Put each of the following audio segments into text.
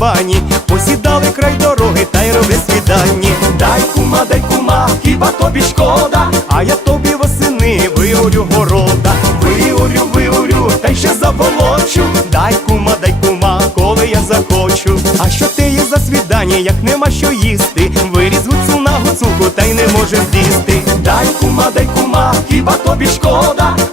бані, посідали край дороги та й роби свідання. Дай кума, дай кума, хіба тобі шкода, а я тобі восени виорю города, виорю, виорю, та й ще заволочу. Дай кума, дай кума, коли я захочу. А що ти є за свідання, як нема що їсти? Виріз гуцул на гуцулку, та й не може з'їсти. Дай кума, дай кума, хіба тобі шкода,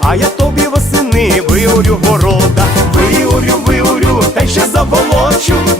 а я тобі восени виорю города,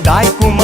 заволочу. Дай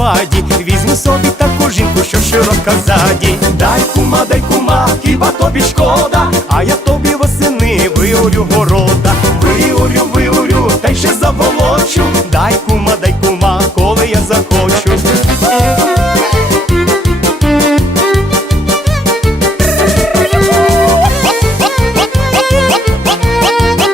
листопаді. візьми собі таку жінку, що широка ззаді. Дай кума, дай кума, хіба тобі шкода, а я тобі восени виорю города, виорю, виорю, та й ще заволочу. Дай кума,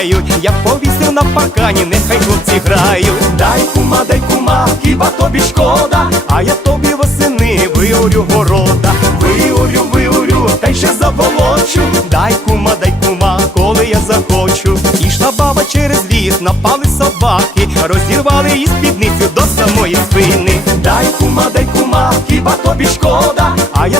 дівчата я повісив на паркані, нехай хлопці грають. Дай кума, дай кума, хіба тобі шкода, а я тобі восени виорю города, виорю, виорю, та й ще заволочу. Дай кума, дай кума, коли я захочу. Ішла баба через ліс, напали собаки, розірвали її спідницю до самої спини. Дай кума, дай кума, хіба тобі шкода, а я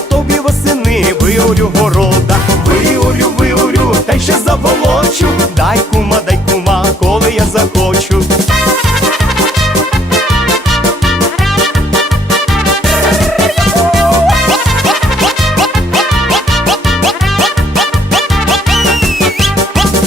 тобі восени виорю города, заволочу. Дай кума, дай кума, коли я захочу.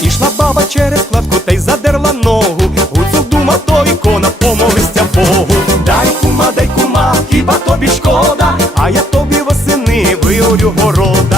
Ішла баба через кладку та й задерла ногу. Гуцул дума, то ікона, помолився Богу. Дай кума, дай кума, хіба тобі шкода, а я тобі восени виорю города,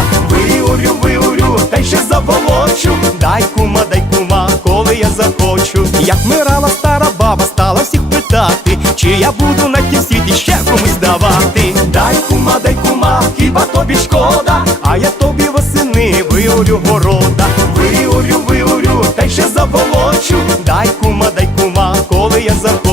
заволочу. Дай кума, дай кума, коли я захочу. Як мирала стара баба, стала всіх питати, чи я буду на тім світі ще комусь давати. Дай кума, дай кума, хіба тобі шкода, а я тобі восени виорю города, виорю, виорю, та й ще заволочу. Дай кума, дай кума, коли я захочу.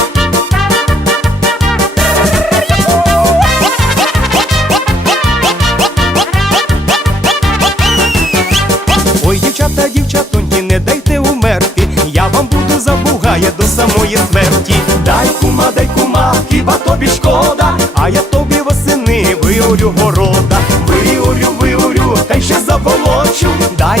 Самої смерті. Дай кума, дай кума, хіба тобі шкода, а я тобі восени виорю города, виорю, виорю, та й ще заволочу. Дай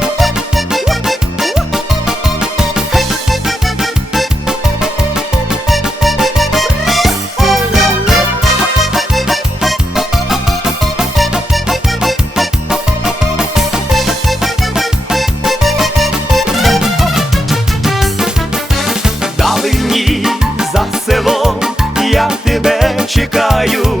тебе чекаю,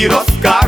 квітка тобі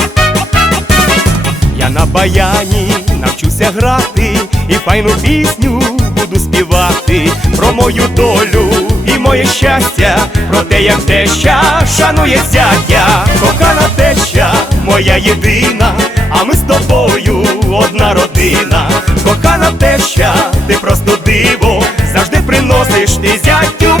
файну пісню буду співати про мою долю і моє щастя, про те, як теща шанує зятя, кохана теща, моя єдина, а ми з тобою одна родина, кохана теща, ти просто диво, завжди приносиш ти зятю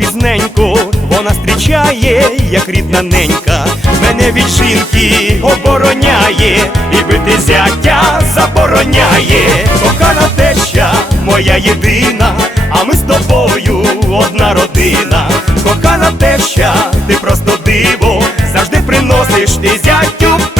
пізненько, вона зустрічає, як рідна ненька, мене від жінки обороняє, і бити зятя забороняє, кохана теща, моя єдина, а ми з тобою одна родина, кохана теща, ти просто диво, завжди приносиш ти зятю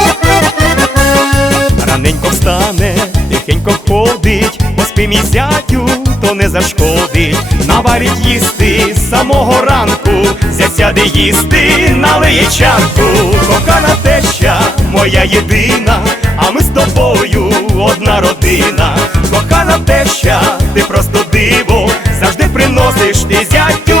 не зашкодить. Наварить їсти з самого ранку, засяде їсти, налиє чарку. Кохана теща, моя єдина, а ми з тобою одна родина. Кохана теща, ти просто диво, завжди приносиш ти зятю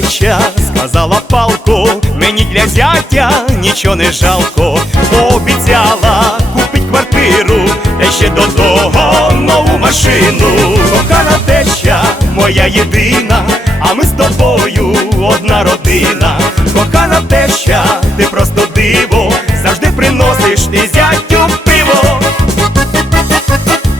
А сказала палко, мені для зятя нічого не жалко, пообіцяла купить квартиру, та ще до того нову машину. Кохана теща, моя єдина, а ми з тобою одна родина. Кохана теща, ти просто диво, завжди приносиш ти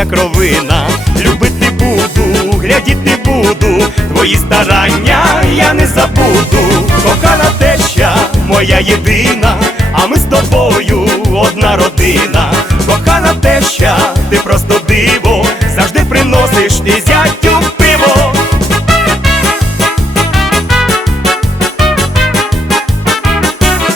як ровина. Любити буду, глядіти буду, твої старання я не забуду. Кохана теща моя єдина, а ми з тобою одна родина, кохана теща.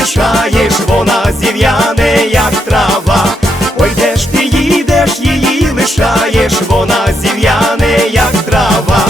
пишаєш, вона зів'яне, як трава. Ой, де ж ти їдеш, її лишаєш, вона зів'яне, як трава.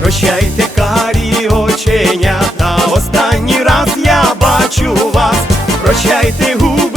Прощайте карі оченята, останній раз я бачу вас, прощайте губи.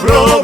quebró.